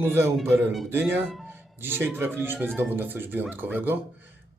Muzeum PRL Gdynia. Dzisiaj trafiliśmy znowu na coś wyjątkowego.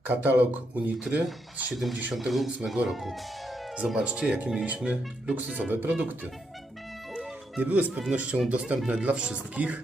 Katalog Unitry z 78 roku. Zobaczcie, jakie mieliśmy luksusowe produkty. Nie były z pewnością dostępne dla wszystkich,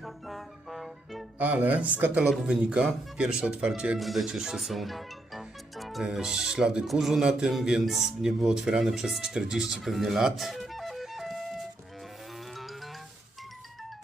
ale z katalogu wynika, pierwsze otwarcie, jak widać, jeszcze są e, ślady kurzu na tym, więc nie było otwierane przez 40 pewnie lat.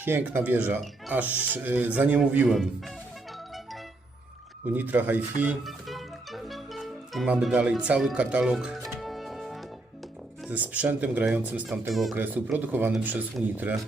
Piękna wieża, aż y, za nie mówiłem. Unitra Hi-Fi. I mamy dalej cały katalog ze sprzętem grającym z tamtego okresu, produkowanym przez Unitrę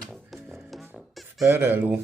w PRL-u.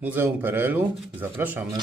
Muzeum PRL-u. Zapraszamy.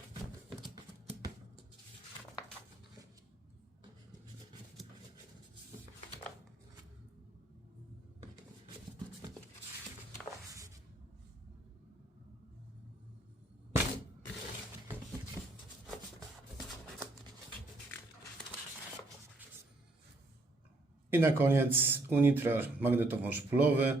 I na koniec Unitra magnetowąż-pulowy.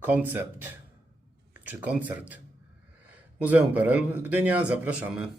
Koncept czy koncert. Muzeum PRL Gdynia. Zapraszamy.